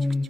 чик-чик.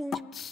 You.